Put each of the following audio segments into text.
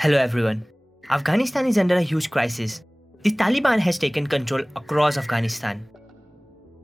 Hello everyone. Afghanistan is under a huge crisis. The Taliban has taken control across Afghanistan.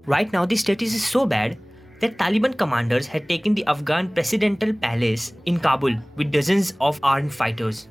Right now, the status is so bad that Taliban commanders had taken the Afghan presidential palace in Kabul with dozens of armed fighters.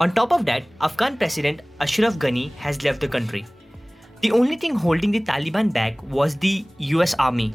On top of that, Afghan President Ashraf Ghani has left the country. The only thing holding the Taliban back was the US Army.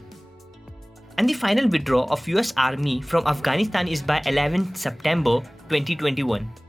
And the final withdrawal of US Army from Afghanistan is by 11 September 2021.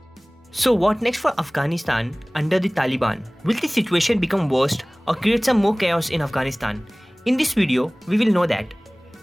So, what next for Afghanistan under the Taliban? Will the situation become worse or create some more chaos in Afghanistan? In this video, we will know that.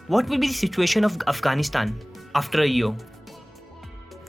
What will be the situation of Afghanistan after a year?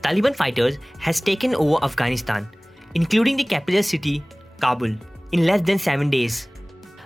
Taliban fighters has taken over Afghanistan, including the capital city, Kabul, in less than 7 days.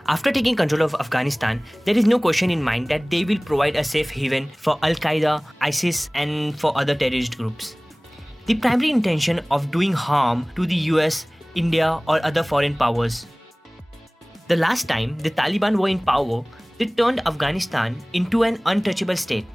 After taking control of Afghanistan, there is no question in mind that they will provide a safe haven for Al Qaeda, ISIS, and for other terrorist groups the primary intention of doing harm to the US, India, or other foreign powers. The last time the Taliban were in power, they turned Afghanistan into an untouchable state,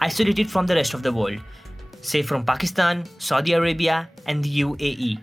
isolated from the rest of the world, say from Pakistan, Saudi Arabia, and the UAE.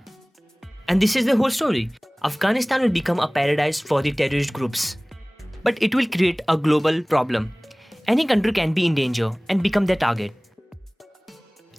And this is the whole story. Afghanistan will become a paradise for the terrorist groups. But it will create a global problem. Any country can be in danger and become their target.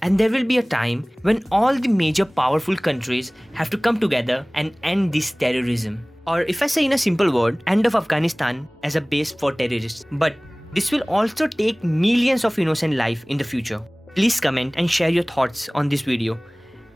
And there will be a time when all the major powerful countries have to come together and end this terrorism. Or, if I say in a simple word, end of Afghanistan as a base for terrorists. But this will also take millions of innocent life in the future. Please comment and share your thoughts on this video.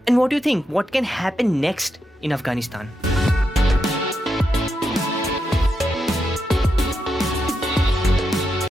And what do you think? What can happen next in Afghanistan?